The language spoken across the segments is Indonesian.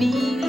Di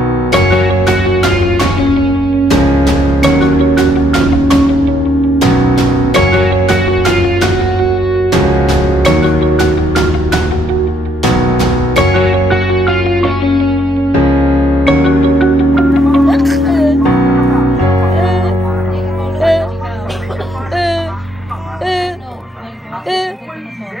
Wonderful.